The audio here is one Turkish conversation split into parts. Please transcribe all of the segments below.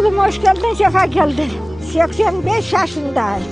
Hoş geldin, sefa geldin. 85 yaşındayım.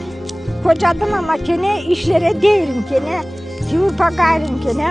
Kocadım ama gene işlere değilim gene. Sivupa gayrım gene.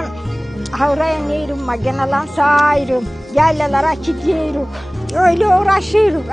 Havraya neyrim, magenalan sağırım. Yaylalara gidiyorum. Öyle uğraşıyorum.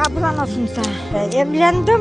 Sana. E, Evlendim.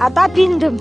Ata bindim.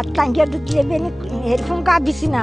Attan geldi diye beni herifin kabisine.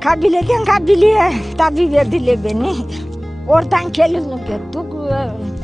Kabileden kabileye tabi verdiler beni. Oradan gelinlik ettik.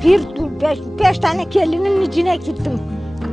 Bir, beş, beş tane gelinin içine gittim.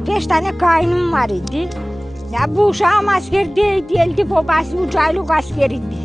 Beş tane kaynım var idi. Ya bu uşağım asker değil, değildi. Babası üç aylık askeriydi.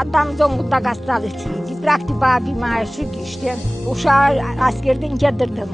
Adam Zonguldak hastalığıydı. Bıraktı bana bir maaşı işte. Uşağı askerden getirdim.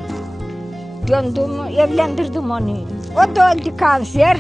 Döndüm, evlendirdim onu. O da öldü kanser.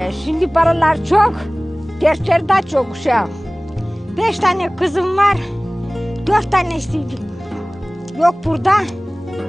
E, Şimdi paralar çok, dersler de çok uşağım. Beş tane kızım var, dört tanesi yok burada,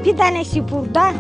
bir tanesi burada.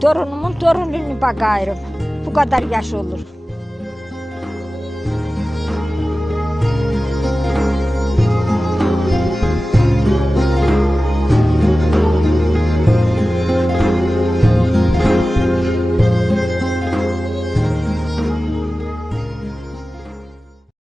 Torunumun torununu bakıyorum. Bu kadar yaş olur.